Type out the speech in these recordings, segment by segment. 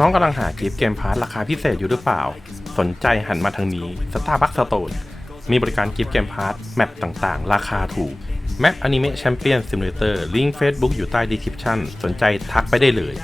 น้องๆกำลังหากิฟต์เกมพาร์ทราคาพิเศษอยู่หรือเปล่า สนใจหันมาทางนี้ Starbucks Store มีบริการกิฟต์เกมพาร์ทแมปต่างๆ ราคาถูกแมปอนิเมะแชมเปี้ยนซิมูเลเตอร์ลิงก์ Facebook อยู่ใต้ดีคริปชันสนใจทักไปได้เลย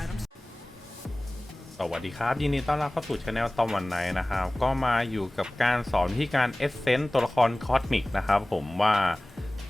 สวัสดีครับ ยินดีต้อนรับเข้าสู่ช anel ตอมวันไหนนะครับ ก็มาอยู่กับการสอนที่การเอเซนต์ตัวละครคอสมิกนะครับผมว่า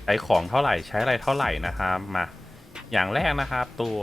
ใช้ของเท่าไหร่ใช้อะไรเท่าไหร่นะครับมา อย่างแรกนะครับตัว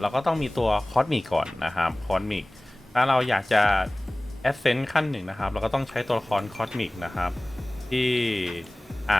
เราก็ต้องมีตัวคอสมิกก่อนนะครับคอสมิกถ้าเราอยากจะเอเซนต์ขั้นหนึ่งนะครับ เราก็ต้องใช้ตัวละครคอสมิกนะครับ ที่อ่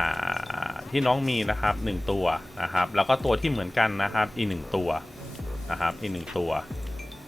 าที่น้องมีนะครับหนึ่งตัวนะครับ แล้วก็ตัวที่เหมือนกันนะครับ อีกหนึ่งตัวนะครับอีกหนึ่งตัว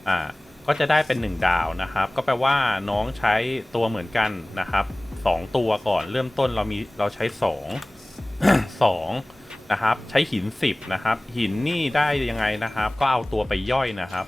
อ่าก็จะได้เป็น 1 ดาวนะครับ ก็แปลว่าน้องใช้ตัวเหมือนกันนะครับ 2 ตัวก่อนเริ่มต้นเรามีเราใช้ 2 2 นะครับ ใช้หิน 10 นะครับ หินนี่ได้ยังไงนะครับ ก็เอาตัวไปย่อยนะครับ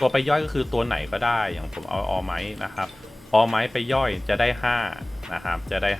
ตัวไปย่อยก็คือตัวไหนก็ได้อย่างผมเอาออไม้นะครับออไม้ไปย่อยจะได้5นะครับจะได้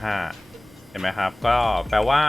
5 เห็นไหมครับ ก็แปลว่า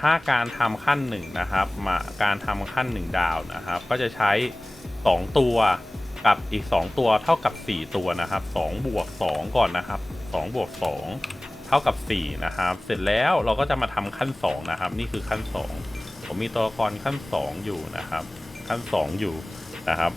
ถ้าการทำขั้นหนึ่งนะครับมาการทำขั้น 1 ดาวนะครับ ก็จะใช้ 2 ตัวกับอีก 2 ตัวเท่ากับ 4 ตัวนะครับ2บวก2ก่อนนะครับ2บวก2 เท่ากับ 4 นะครับ เสร็จแล้วเราก็จะมาทำขั้น 2 นะครับ นี่คือขั้น 2 ผมมีตัวละครขั้น 2 อยู่นะครับ ขั้น 2 อยู่นะครับ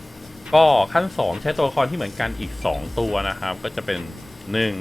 ก็ขั้น 2 ใช้ตัวละครที่เหมือนกันอีก 2 ตัวนะครับ ก็จะเป็น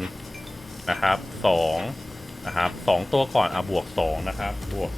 1 นะครับ2นะครับ2ตัวก่อนอะบวก 2 นะครับ บวก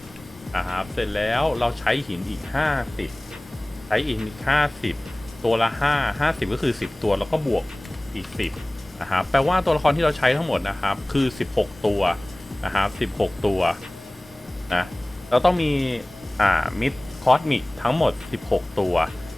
2นะครับเสร็จแล้วเราใช้หินอีก 50 ใช้อีก 50 ตัวละ 5 50 ก็คือ 10 ตัวแล้วก็บวกอีก 10 นะครับแปลว่าตัวละครที่เราใช้ทั้งหมดนะครับ คือ 16 ตัวนะครับ16 ตัวนะเราต้องมีอ่ามิดคอสมิกทั้งหมด 16 ตัว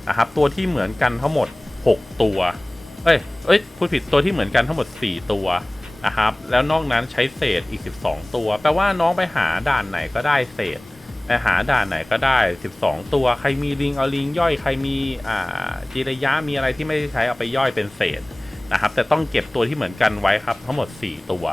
นะครับตัวที่เหมือนกันทั้งหมด 6 ตัวเอ้ยเอ้ยพูดผิดตัวที่เหมือนกันทั้งหมด 4 ตัวนะครับแล้วนอกนั้นใช้เศษอีก 12 ตัว แปลว่าน้องไปหาด่านไหนก็ได้เศษไปหาด่านไหนก็ได้ 12 ตัว ใครมีลิงเอาลิงย่อย ใครมีอ่าจิระยะมีอะไรที่ไม่ได้ใช้เอาไปย่อยเป็นเศษ นะครับ แต่ต้องเก็บตัวที่เหมือนกันไว้ครับ ทั้งหมด 4 ตัว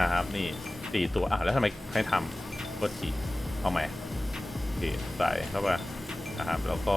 นะครับ นี่ 4 ตัวอะแล้วทำไมให้ทำกดขีเอาไหมโอเคใส่เข้าไปนะครับ แล้วก็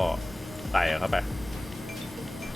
ใส่เข้าไป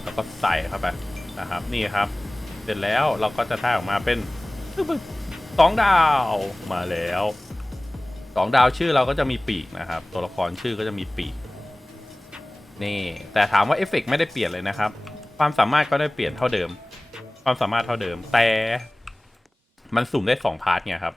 แล้วก็ใส่เข้าไปนะครับ นี่ครับ เสร็จแล้วเราก็จะได้ออกมาเป็นสองดาวมาแล้วสองดาวชื่อเราก็จะมีปีกนะครับ ตัวละครชื่อก็จะมีปีก นี่ แต่ถามว่าเอฟเฟกต์ไม่ได้เปลี่ยนเลยนะครับ ความสามารถก็ได้เปลี่ยนเท่าเดิม ความสามารถเท่าเดิม แต่มันสุ่มได้สองพาร์ทไงครับ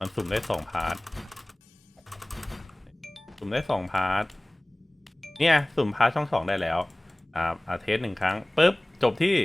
มันสุ่มได้สองพาร์ท สุ่มได้สองพาร์ท เนี่ย สุ่มพาร์ทช่องสองได้แล้ว อ่าอาเทสหนึ่งครั้งปุ๊บ จบที่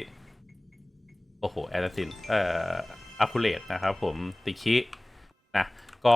โอ้โห แอลซิน เอ่ออะคูเลตนะครับผมติคินะ ก็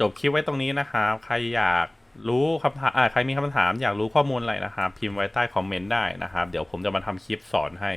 จบคลิปไว้ตรงนี้นะครับ ใครอยากรู้คำถามใครมีคำถามอยากรู้ข้อมูลอะไรนะครับ พิมพ์ไว้ใต้คอมเมนต์ได้นะครับ เดี๋ยวผมจะมาทำคลิปสอนให้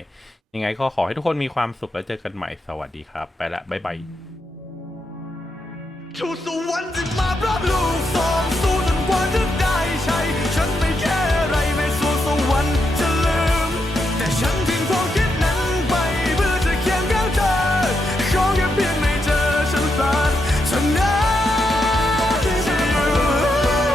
ยังไงก็ขอให้ทุกคนมีความสุขแล้วเจอกันใหม่สวัสดีครับ ไปละบ๊ายบายทูสวรรค์จะมารับลูกสองสู้จนกว่าจะได้ใช่ฉันไม่แค่